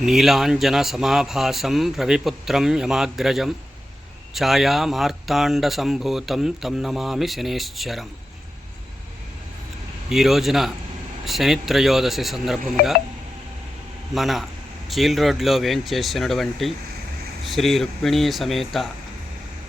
నీలాంజనసమాభాసం రవిపుత్రం యమాగ్రజం ఛాయామార్తాండసంభూతం తం నమామి శనేశ్వరం ఈ రోజున శనిత్రయోదశి సందర్భముగా మన చీల్ రోడ్లో వేంచేసినటువంటి శ్రీ రుక్మిణీ సమేత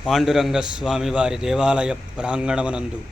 పాండురంగ స్వామి వారి దేవాలయ ప్రాంగణమనందు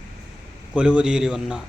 కొలువుదీరి ఉన్న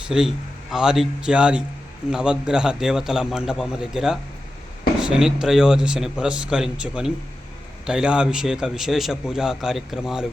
శ్రీ ఆదిత్యాది నవగ్రహ దేవతల మండపము దగ్గర శనిత్రయోదశిని పురస్కరించుకొని తైలాభిషేక విశేష పూజా కార్యక్రమాలు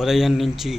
ఉదయం నుంచి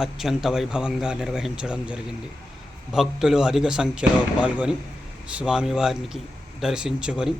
అత్యంత వైభవంగా నిర్వహించడం జరిగింది. భక్తులు అధిక సంఖ్యలో పాల్గొని స్వామివారికి దర్శించుకొని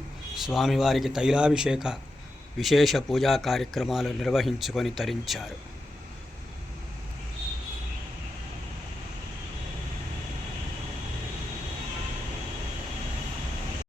స్వామివారికి తైలాభిషేక విశేష పూజా కార్యక్రమాలు నిర్వహించుకొని తరించారు.